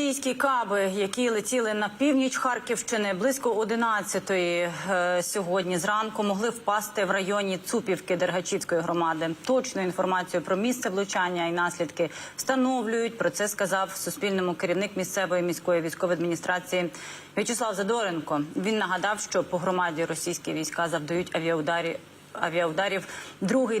Російські каби, які летіли на північ Харківщини близько 11-ї е, сьогодні зранку, могли впасти в районі Цупівки Дергачівської громади. Точну інформацію про місце влучання і наслідки встановлюють. Про це сказав Суспільному керівник місцевої міської військової адміністрації В'ячеслав Задоренко. Він нагадав, що по громаді російські війська завдають авіаударі авіаударів другий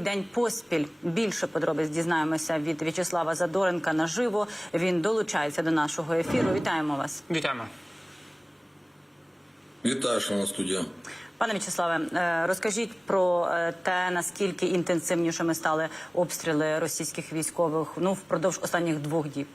день поспіль. Більше подробиць дізнаємося від В'ячеслава Задоренка наживо. Він долучається до нашого ефіру. Вітаємо вас, Вітаємо. Вітаю, шановна студія. пане В'ячеславе. е, Розкажіть про е, те, наскільки інтенсивнішими стали обстріли російських військових ну впродовж останніх двох діб.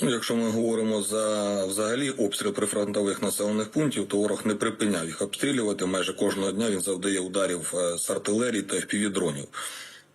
Ну, якщо ми говоримо за взагалі обстріл прифронтових населених пунктів, то ворог не припиняв їх обстрілювати. Майже кожного дня він завдає ударів е, з артилерії та FPV-дронів.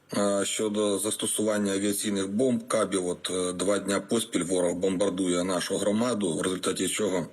А Щодо застосування авіаційних бомб, кабів, от е, два дня поспіль ворог бомбардує нашу громаду, в результаті чого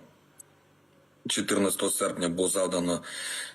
14 серпня було завдано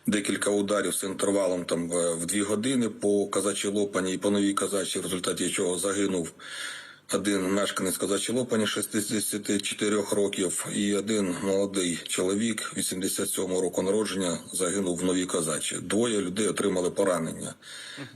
декілька ударів з інтервалом там в дві години по казачій лопані і по новій казачій, в результаті чого загинув один мешканець казачій лопані 64 років, і один молодий чоловік 87 року народження загинув в новій казачі. Двоє людей отримали поранення.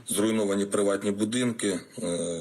Зруйновані приватні будинки, е,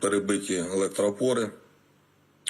перебиті електроопори.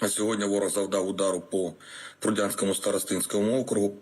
Сьогодні ворог завдав удару по Прудянському старостинському округу,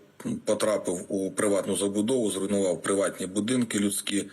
потрапив у приватну забудову, зруйнував приватні будинки людські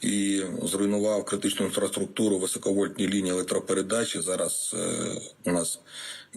і зруйнував критичну інфраструктуру високовольтні лінії електропередачі. Зараз е, у нас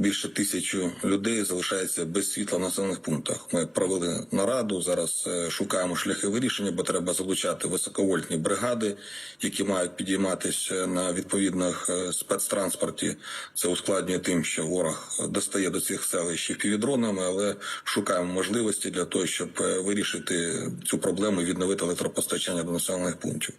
більше тисячі людей залишається без світла в населених пунктах. Ми провели нараду. Зараз е, шукаємо шляхи вирішення, бо треба залучати високовольтні бригади, які мають підійматися на відповідних е, спецтранспорті. Це ускладнює тим, що ворог достає до цих селищ півдронами, але шукаємо можливості для того, щоб е, вирішити цю проблему і відновити електропостачання до населених пунктів.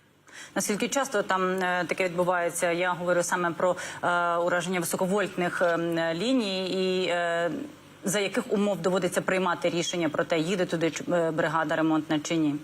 Наскільки часто там е, таке відбувається? Я говорю саме про е, ураження високовольтних е, ліній і. За яких умов доводиться приймати рішення про те, їде туди бригада ремонтна чи ні?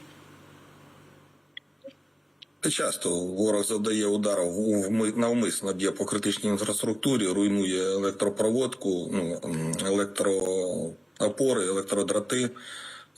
Часто ворог завдає ударів у- вми- навмисно б'є по критичній інфраструктурі, руйнує електропроводку, ну електроопори, електродрати.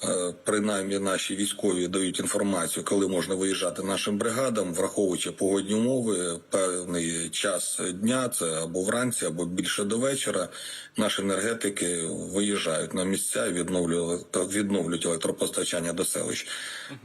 Е, Принаймні наші військові дають інформацію, коли можна виїжджати нашим бригадам, враховуючи погодні умови, певний час дня, це або вранці, або більше до вечора. Наші енергетики виїжджають на місця і відновлюють, відновлюють електропостачання до селищ.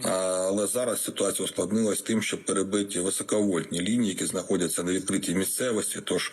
Але зараз ситуація ускладнилась тим, що перебиті високовольтні лінії, які знаходяться на відкритій місцевості. Тож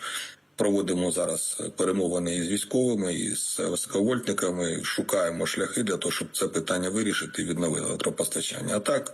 проводимо зараз перемовини із військовими, із високовольтниками, шукаємо шляхи для того, щоб це питання вирішити і відновити електропостачання. А так.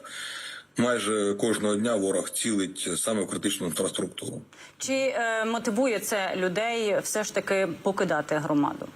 Майже кожного дня ворог цілить саме в критичну інфраструктуру. Чи е, мотивує це людей все ж таки покидати громаду?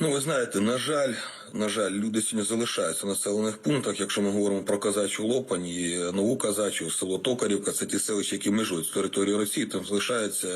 Ну, ви знаєте, на жаль, на жаль, люди сьогодні залишаються в населених пунктах. Якщо ми говоримо про казачу Лопань і нову казачу, село Токарівка, це ті селища, які межують з територією Росії. Там залишається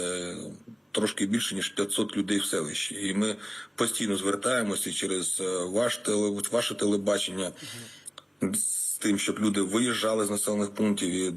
трошки більше ніж 500 людей в селищі, і ми постійно звертаємося через е, ваш теле, ваше телебачення з тим, щоб люди виїжджали з населених пунктів і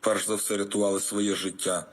перш за все рятували своє життя.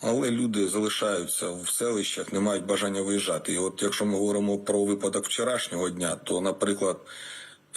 Але люди залишаються в селищах, не мають бажання виїжджати. І от якщо ми говоримо про випадок вчорашнього дня, то, наприклад,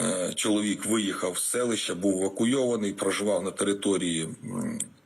е, чоловік виїхав з селища, був евакуйований, проживав на території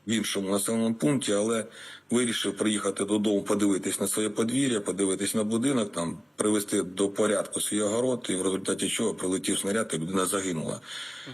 в іншому населеному пункті, але вирішив приїхати додому, подивитись на своє подвір'я, подивитись на будинок, там привести до порядку свій огород, і в результаті чого прилетів снаряд, і людина загинула.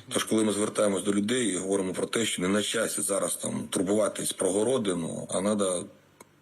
Тож, коли ми звертаємось до людей і говоримо про те, що не на часі зараз там турбуватись про городину, а треба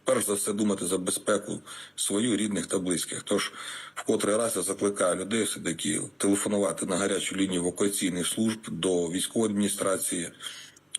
перш за все думати за безпеку свою, рідних та близьких. Тож вкотре раз я закликаю людей все таки телефонувати на гарячу лінію евакуаційних служб до військової адміністрації.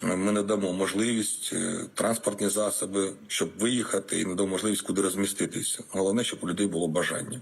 Ми надамо можливість е, транспортні засоби, щоб виїхати, і надамо можливість куди розміститися. Головне, щоб у людей було бажання.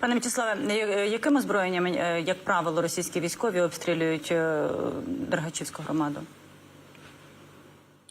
Пане В'ячеславе, я- яким озброєнням, е, як правило, російські військові обстрілюють е, Дергачівську громаду?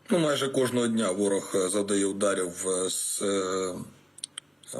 Ну, майже кожного дня ворог е, завдає ударів е, з е,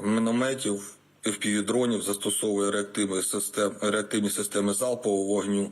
мінометів, FPV-дронів, застосовує реактивні системи, реактивні системи залпового вогню.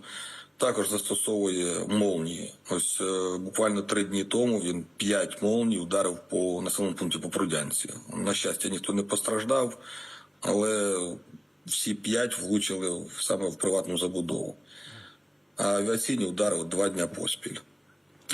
Також застосовує молнії. Ось е, буквально три дні тому він п'ять молній ударив по населеному пункті Попрудянці. На щастя, ніхто не постраждав, але всі п'ять влучили саме в приватну забудову. А авіаційні удари два дня поспіль.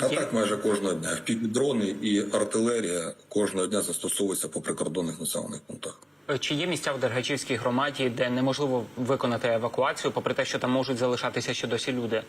А Є- так майже кожного дня. Впівдрони і артилерія кожного дня застосовується по прикордонних населених пунктах. Е, Чи є місця в Дергачівській громаді, де неможливо виконати евакуацію, попри те, що там можуть залишатися ще досі люди?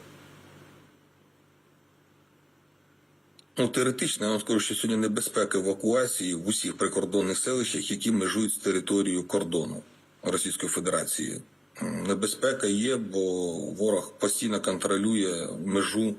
Ну, теоретично, я вам скажу, що сьогодні небезпека евакуації в усіх прикордонних селищах, які межують з територією кордону Російської Федерації. Небезпека є, бо ворог постійно контролює межу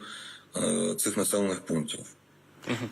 е, цих населених пунктів.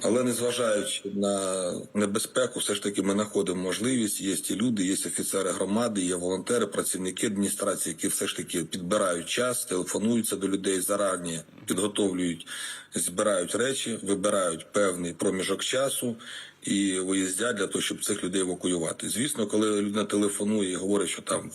Але незважаючи на небезпеку, все ж таки ми знаходимо можливість. Є ті люди, є офіцери громади, є волонтери, працівники адміністрації, які все ж таки підбирають час, телефонуються до людей зарані, підготовлюють, збирають речі, вибирають певний проміжок часу і виїздять для того, щоб цих людей евакуювати. Звісно, коли людина телефонує і говорить, що там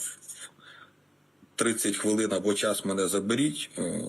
30 хвилин або час мене заберіть. е,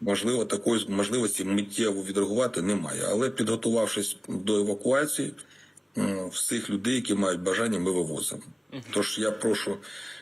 Можливо, такої можливості миттєво відреагувати немає. Але підготувавшись до евакуації, е, всіх людей, які мають бажання, ми вивозимо. Тож я прошу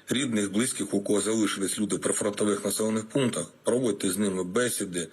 рідних, близьких, у кого залишились люди при фронтових населених пунктах, проводьте з ними бесіди.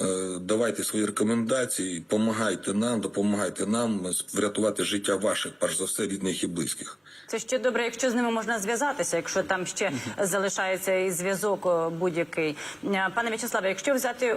Е, Давайте свої рекомендації, допомагайте нам, допомагайте нам врятувати життя ваших, перш за все, рідних і близьких. Це ще добре, якщо з ними можна зв'язатися, якщо там ще залишається і зв'язок будь-який. Е, Пане В'ячеславе, якщо взяти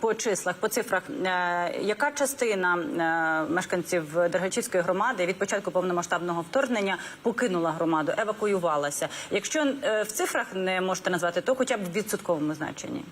по числах, по цифрах, е, яка частина мешканців Дергачівської громади від початку повномасштабного вторгнення покинула громаду, евакуювалася? Якщо в цифрах не можете назвати, то хоча б в відсотковому значенні.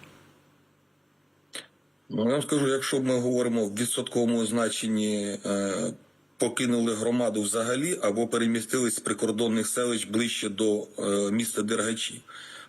Ну, я вам скажу, якщо ми говоримо в відсотковому значенні, е, покинули громаду взагалі або перемістились з прикордонних селищ ближче до е, міста Дергачі.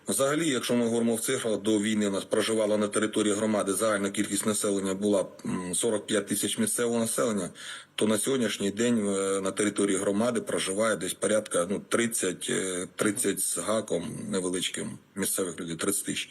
Взагалі, якщо ми говоримо в цифрах, до війни у нас проживало на території громади загальна кількість населення була м, 45 тисяч місцевого населення, то на сьогоднішній день е, на території громади проживає десь порядка ну, 30, е, 30 з гаком невеличким місцевих людей, 30 тисяч.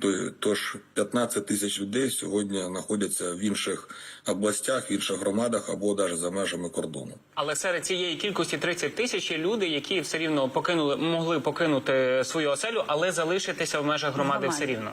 То- Тож 15 тисяч людей сьогодні знаходяться в інших областях, в інших громадах або навіть за межами кордону. Але серед цієї кількості 30 тисяч є люди, які все рівно покинули, могли покинути свою оселю, але залишитися в межах громади все рівно.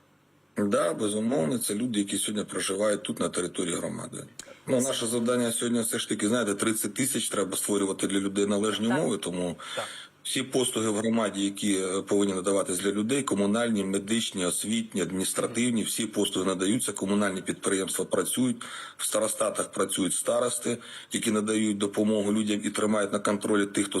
Да, безумовно, це люди, які сьогодні проживають тут на території громади. Ну, наше завдання сьогодні все ж таки, знаєте, 30 тисяч треба створювати для людей належні Так. умови, тому Так. Всі послуги в громаді, які е, повинні надаватись для людей, комунальні, медичні, освітні, адміністративні, всі послуги надаються, комунальні підприємства працюють, в старостатах працюють старости, які надають допомогу людям і тримають на контролі тих, хто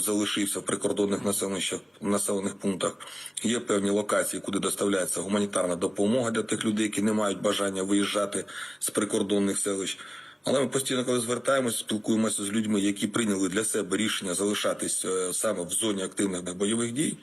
залишився в прикордонних населених, населених пунктах. Є певні локації, куди доставляється гуманітарна допомога для тих людей, які не мають бажання виїжджати з прикордонних селищ. Але ми постійно, коли звертаємося, спілкуємося з людьми, які прийняли для себе рішення залишатись е, саме в зоні активних бойових дій.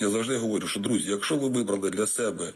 Я завжди говорю, що друзі, якщо ви вибрали для себе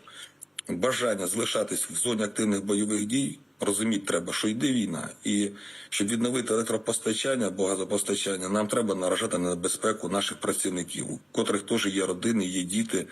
бажання залишатись в зоні активних бойових дій, розуміти треба, що йде війна, і щоб відновити електропостачання або газопостачання, нам треба наражати на небезпеку наших працівників, у котрих теж є родини, є діти.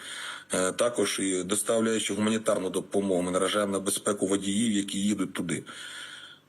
Е, Також і доставляючи гуманітарну допомогу, ми наражаємо на безпеку водіїв, які їдуть туди.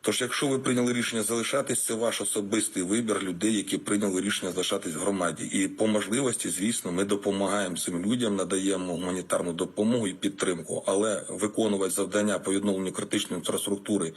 Тож, якщо ви прийняли рішення залишатись, це ваш особистий вибір людей, які прийняли рішення залишатись в громаді. І по можливості, звісно, ми допомагаємо цим людям, надаємо гуманітарну допомогу і підтримку, але виконувати завдання по відновленню критичної інфраструктури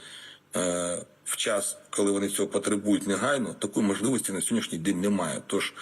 е, в час, коли вони цього потребують негайно, такої можливості на сьогоднішній день немає. Тож,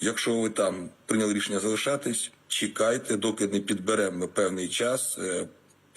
якщо ви там прийняли рішення залишатись, чекайте, доки не підберемо певний час. е,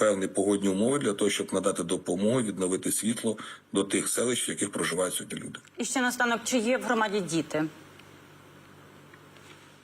Певні погодні умови для того, щоб надати допомогу, відновити світло до тих селищ, в яких проживають сьогодні люди. І ще наостанок, чи є в громаді діти?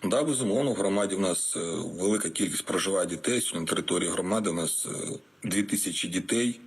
Да, безумовно, в громаді в нас е, велика кількість проживає дітей. Сьогодні на території громади у нас е, дві тисячі дітей,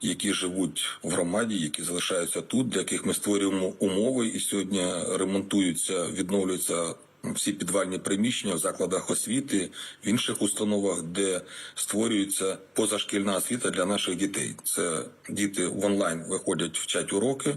які живуть в громаді, які залишаються тут, для яких ми створюємо умови, і сьогодні ремонтуються, відновлюються всі підвальні приміщення в закладах освіти, в інших установах, де створюється позашкільна освіта для наших дітей. Це діти в онлайн виходять, вчать уроки.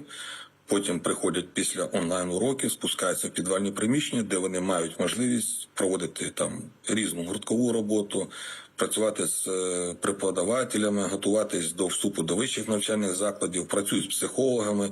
Потім приходять після онлайн уроків, спускаються в підвальні приміщення, де вони мають можливість проводити там різну гурткову роботу, працювати з е, преподавателями, готуватись до вступу до вищих навчальних закладів, працюють з психологами.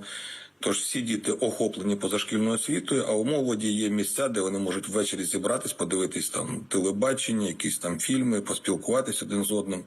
Тож всі діти охоплені позашкільною освітою, а у молоді є місця, де вони можуть ввечері зібратись, подивитись там телебачення, якісь там фільми, поспілкуватись один з одним.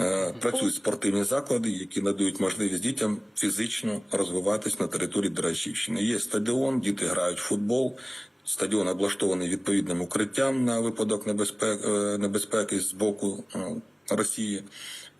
Е, Працюють спортивні заклади, які надають можливість дітям фізично розвиватись на території Дерачівщини. Є стадіон, діти грають в футбол. Стадіон облаштований відповідним укриттям на випадок небезпеки, небезпеки з боку е, Росії.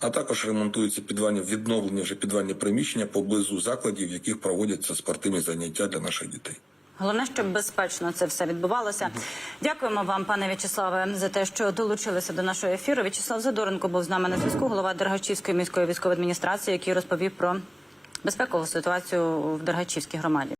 А також ремонтуються підвальні відновлені вже підвальні приміщення поблизу закладів, в яких проводяться спортивні заняття для наших дітей. Головне, щоб безпечно це все відбувалося. Дякуємо вам, пане В'ячеславе, за те, що долучилися до нашого ефіру. В'ячеслав Задоренко був з нами на зв'язку, голова Дергачівської міської військової адміністрації, який розповів про безпекову ситуацію в Дергачівській громаді.